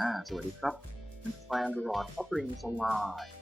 อ่า สวัสดีครับเป็นแฟนรอดออฟริงสไลน์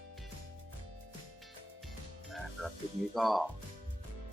นะสำหรับคลิปนี้ก็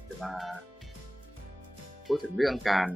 จะมาพูดถึงเรื่องการ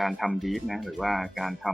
การทำดีฟนะ หรือว่าการท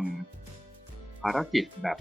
ำภารกิจแบบ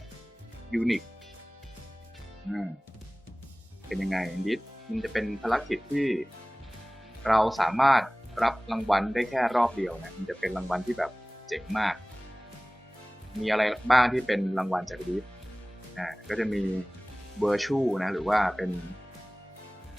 ยูนิคเป็นยังไงดีฟมันจะเป็นภารกิจที่เราสามารถรับรางวัลได้แค่รอบเดียวนะ มันจะเป็นรางวัลที่แบบเจ๋งมาก มีอะไรบ้างที่เป็นรางวัลจากดีฟอ่าก็จะมีเ i r t u นะหรือว่าเป็น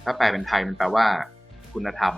ถ้าแปลเป็นไทยมันแปลว่า คุณธรรม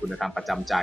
คุณธรรมประจำใจ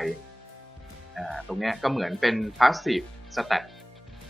อ่าตรงเนี้ยก็เหมือนเป็น passive stat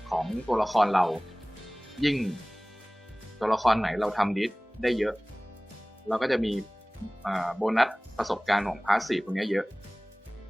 ของตัวละครเรา ยิ่งตัวละครไหนเราทำดิสได้เยอะ เราก็จะมีโบนัสประสบการณ์ของ passive ตรงนี้เยอะ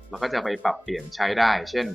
เราก็จะไปปรับเปลี่ยนใช้ได้ เช่น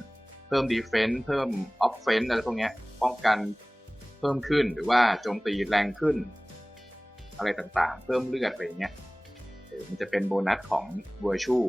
เพิ่ม defense เพิ่ม offense อะไรพวกนี้ป้องกันเพิ่มขึ้นหรือว่าโจมตีแรงขึ้น อะไรต่างๆ เพิ่มเลือดอะไรเงี้ยมันจะเป็นโบนัสของ virtue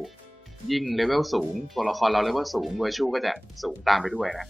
ยิ่งเลเวลสูง ตัวละครเราเลเวลสูง virtue ก็จะสูงตามไปด้วยนะ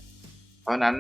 เพราะนั้น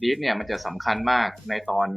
ดีฟเนี่ยมันจะสำคัญมากในตอน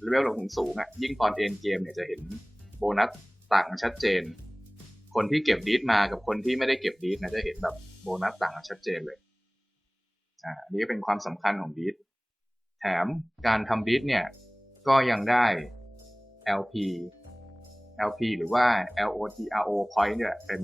เลเวลลงสูงอะยิ่งตอนเอ็นเกมเนี่ยจะเห็นโบนัสต่างชัดเจน คนที่เก็บดีดมากับคนที่ไม่ได้เก็บดีดนะจะเห็นแบบ โบนัสต่างกันชัดเจนเลยอ่าอันนี้เป็นความสำคัญของดีดแถมการทำดีดเนี่ยก็ยังได้ LP LP หรือว่า LOTRO point เนี่ยเป็น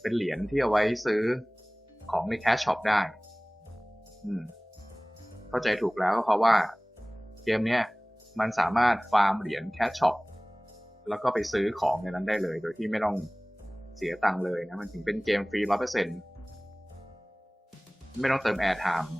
เป็นเหรียญที่เอาไว้ซื้อของใน Cash Shop ได้ อืม เข้าใจถูกแล้วก็เพราะว่าเกมเนี้ยมันสามารถฟาร์มเหรียญ Cash Shop แล้วก็ไปซื้อของในนั้นได้เลย โดยที่ไม่ต้อง เสียตังค์เลยนะ มันถึงเป็นเกมฟรีร้อยเปอร์เซ็นไม่ต้องเติมแอร์ไทม์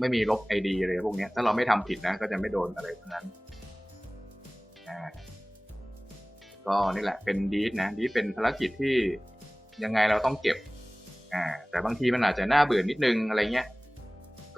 ไม่มีลบไอดีอะไรพวกนี้ถ้าเราไม่ทำผิดนะ ก็จะไม่โดนอะไรทั้งนั้นก็นี่แหละเป็นดีดนะดีดเป็นภารกิจที่ยังไงเราต้องเก็บอ่าแต่บางทีมันอาจจะน่าเบื่อนิดนึงอะไรเงี้ย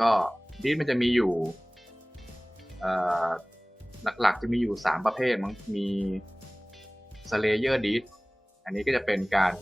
ก็ดีดมันจะมีอยู่หลักๆจะมีอยู่สามประเภทมันมีสเลเยอร์ดีด อันนี้ก็จะเป็นการ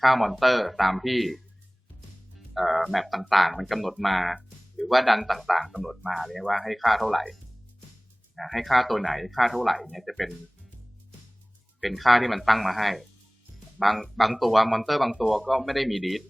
ฆ่ามอนเตอร์ตามที่แมปต่างๆ มันกำหนดมา หรือว่าดันต่างๆกำหนดมาเรียกว่าให้ค่าเท่าไหร่ให้ค่าตัวไหนค่าเท่าไหร่เนี่ยจะเป็น เป็นค่าที่มันตั้งมาให้ บางบางตัวมอนเตอร์บางตัวก็ไม่ได้มีดีด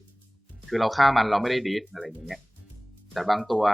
คือเราฆ่ามันเราไม่ได้ดีดอะไรอย่างเงี้ย แต่บางตัว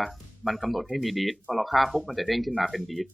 มันกำหนดให้มีดีดพอเราฆ่าปุ๊บมันจะเด้งขึ้นมาเป็นดีด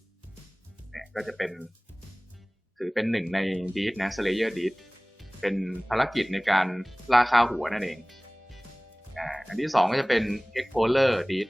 เนี่ยก็จะเป็นถือเป็นหนึ่งในดีดนะสเลเยอร์ดีด เป็นภารกิจในการล่าค่าหัวนั่นเองอันที่สองก็จะเป็น explorer deed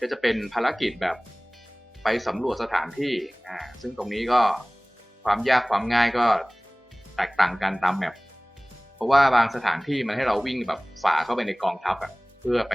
ก็จะเป็นภารกิจแบบไปสำรวจสถานที่อ่าซึ่งตรงนี้ก็ความยากความง่ายก็แตกต่างกันตามแมปเพราะว่าบางสถานที่มันให้เราวิ่งแบบฝ่าเข้าไปในกองทัพอะเพื่อไป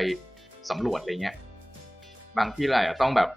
สำรวจอะไรเงี้ย บางที่อะไรต้องแบบ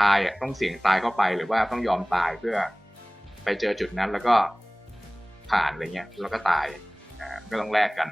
ตายอะต้องเสี่ยงตายเข้าไปหรือว่าต้องยอมตายเพื่อไปเจอจุดนั้นแล้วก็ ผ่านอะไรเงี้ยแล้วก็ตายอ่าก็ต้องแลกกัน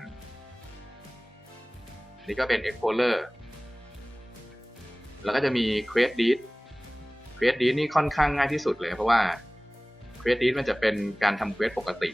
นี่ก็เป็น Explorer แล้วก็จะมี Quest Deed เควสดีนี่ค่อนข้างง่ายที่สุดเลย เพราะว่าเควสดีมันจะเป็นการทำเควสปกติ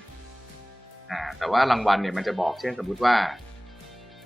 อ่าแต่ว่ารางวัลเนี่ยมันจะบอกเช่นสมมุติว่า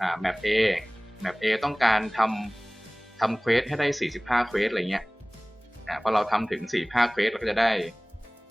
อ่าแมป A แมป A ต้องการทำทำเควสให้ได้ 45เควสอะไรเงี้ยอ่าพอเราทำถึง 45เควสเราก็จะได้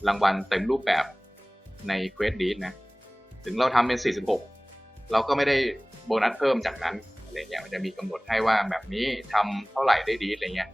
รางวัลเต็มรูปแบบ ในเควสดีนะ ถึงเราทำเป็น 46 เราก็ไม่ได้โบนัสเพิ่มจากนั้นอะไรเงี้ยมันจะมีกำหนดให้ว่าแบบนี้ทำเท่าไหร่ได้ดีอะไรเงี้ย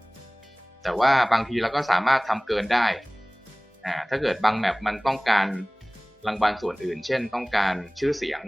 แต่ว่าบางทีเราก็สามารถทำเกินได้อ่าถ้าเกิดบางแมปมันต้องการรางวัลส่วนอื่น เช่น ต้องการชื่อเสียง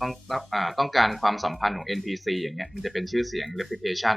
ต้องอ่าต้องการความสัมพันธ์ของ NPC อย่างเงี้ยมันจะเป็นชื่อเสียง reputation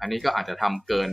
อันนี้ก็อาจจะทำเกิน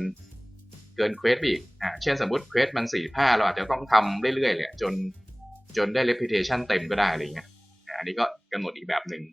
เกินเควสอีกอ่าเช่นสมมติเควสมันสี่ผ้าเราอาจจะต้องทำเรื่อยๆเลยจนจนได้ reputation เต็มก็ได้อะไรเงี้ยอันนี้ก็กำหนดอีกแบบหนึ่ง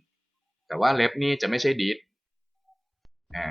แต่ว่าเลฟนี่จะไม่ใช่ดีดอ่า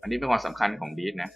อันนี้เป็นความสำคัญของดีดนะ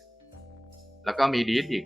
แล้วก็มีดีดอีก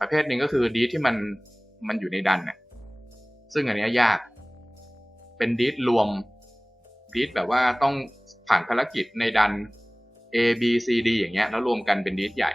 ประเภทหนึ่งก็คือดีดที่มันมันอยู่ในดันนะซึ่งอันนี้ยาก เป็นดีดรวมดีดแบบว่าต้องผ่านภารกิจในดัน A B C D อย่างเงี้ยแล้วรวมกันเป็นดีดใหญ่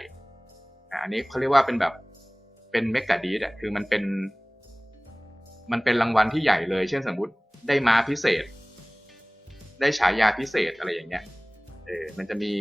อันนี้เขาเรียกว่าเป็นแบบเป็นเมกะดีดอะคือมันเป็น มันเป็นรางวัลที่ใหญ่เลย เช่นสมมติได้มาพิเศษ ได้ฉายาพิเศษอะไรอย่างเงี้ยเออมันจะมี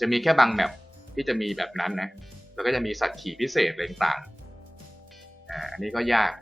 จะมีแค่บางแมปที่จะมีแบบนั้นนะแล้วก็จะมีสัตว์ขี่พิเศษอะไรต่างอ่าอันนี้ก็ยาก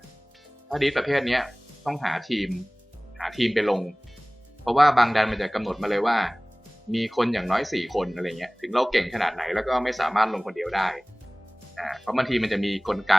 ถ้าดีประเภทเนี้ยต้องหาทีม หาทีมไปลง เพราะว่าบางแดนมันจะกำหนดมาเลยว่า มีคนอย่างน้อยสี่คนอะไรเงี้ยถึงเราเก่งขนาดไหนแล้วก็ไม่สามารถลงคนเดียวได้อ่าเพราะบางทีมันจะมีกลไก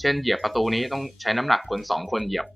เช่นเหยียบประตูนี้ต้องใช้น้ำหนักคนสองคนเหยียบ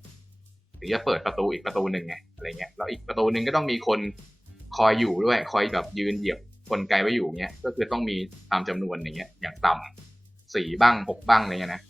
ถึงจะเปิดประตูอีกประตูหนึ่งไงอะไรเงี้ยแล้วอีกประตูหนึ่งก็ต้องมีคนคอยอยู่ด้วยคอยแบบยืนเหยียบกลไกไว้อยู่เงี้ยก็คือต้องมีตามจำนวนอย่างเงี้ยอย่างต่ำสี่บ้างหกบ้างอะไรเงี้ยนะ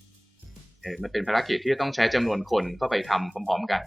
เออมันเป็นภารกิจที่ต้องใช้จำนวนคนเข้าไปทำพร้อม ๆ กัน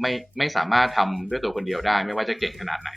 ไม่ไม่สามารถทำด้วยตัวคนเดียวได้ ไม่ว่าจะเก่งขนาดไหน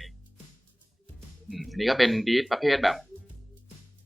อันนี้ก็เป็นดีดประเภทแบบ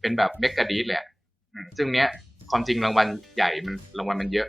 เป็นแบบเมกะดีดแหละซึ่งเนี้ยความจริงรางวัลใหญ่มันรางวัลมันเยอะ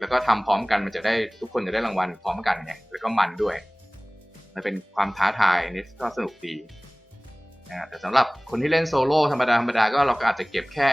แล้วก็ทำพร้อมกันมันจะได้ทุกคนจะได้รางวัลพร้อมกันไงแล้วก็มันด้วย มันเป็นความท้าทายนี่ก็สนุกดีนะแต่สำหรับคนที่เล่นโซโล่ธรรมดาธรรมดาก็เราก็อาจจะเก็บแค่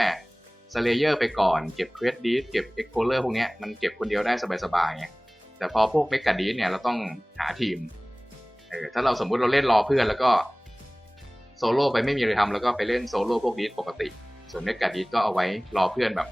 สเลเยอร์ไปก่อน เก็บเควสดีเก็บเอ็กโคเลอร์พวกนี้มันเก็บคนเดียวได้สบายๆไงแต่พอพวกเมกะดีเนี่ยเราต้องหาทีมเออถ้าเราสมมุติเราเล่นรอเพื่อนแล้วก็ โซโล่ไปไม่มีอะไรทำแล้วก็ไปเล่นโซโล่พวกดีปกติ ส่วนเมกะดีก็เอาไว้รอเพื่อนแบบ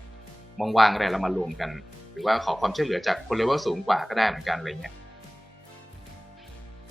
ว่างๆก็ได้แล้วมารวมกัน หรือว่าขอความช่วยเหลือจากคนเลเวลสูงกว่าก็ได้เหมือนกันอะไรเงี้ย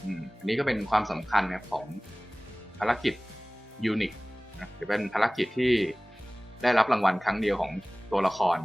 อืมอันนี้ก็เป็นความสำคัญนะของภารกิจยูนิคนะจะเป็นภารกิจที่ได้รับรางวัลครั้งเดียวของตัวละคร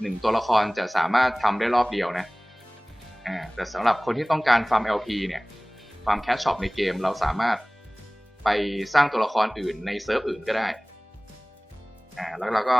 หนึ่งตัวละครจะสามารถทำได้รอบเดียวนะแต่สำหรับคนที่ต้องการฟาร์ม LP เนี่ยฟาร์มแคชช็อปในเกมเราสามารถ ไปสร้างตัวละครอื่นในเซิร์ฟอื่นก็ได้อ่าแล้วเราก็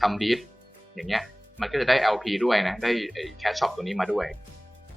ทำดีดอย่างเงี้ย มันก็จะได้ LP ด้วยนะ ได้แคชช็อปตัวนี้มาด้วย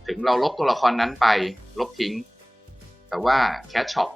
ถึงเราลบตัวละครนั้นไปลบทิ้ง แต่ว่าแคชช็อป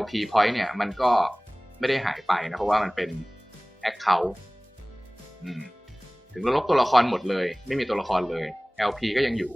LP point เนี่ย มันก็ไม่ได้หายไปนะ เพราะว่ามันเป็น Account อืมถึงเราลบตัวละครหมดเลย ไม่มีตัวละครเลย LP ก็ยังอยู่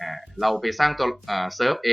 อ่าเราไปสร้างตัวเซิร์ฟ A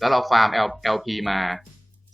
แล้วเราฟาร์ม L LP มา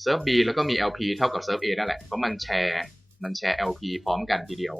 เซิร์ฟ B แล้วก็มี LP เท่ากับเซิร์ฟ A นั่นแหละ เพราะมันแชร์มันแชร์ LP พร้อมกันทีเดียว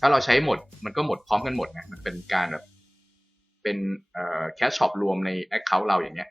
ถ้าเราใช้หมดมันก็หมดพร้อมกันหมดนะมันเป็นการแบบเป็นเอ่อแคชช็อปรวมใน Account เราอย่างเงี้ย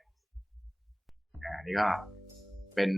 อ่านี่ก็เป็น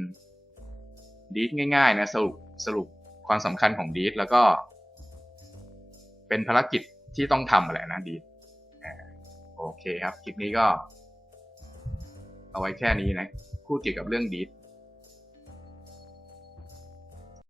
ดีดง่ายๆนะสรุปสรุปความสำคัญของดีดแล้วก็ เป็นภารกิจที่ต้องทำอะไรนะดีดโอเคครับ คลิปนี้ก็ เอาไว้แค่นี้นะพูดเกี่ยวกับเรื่องดีด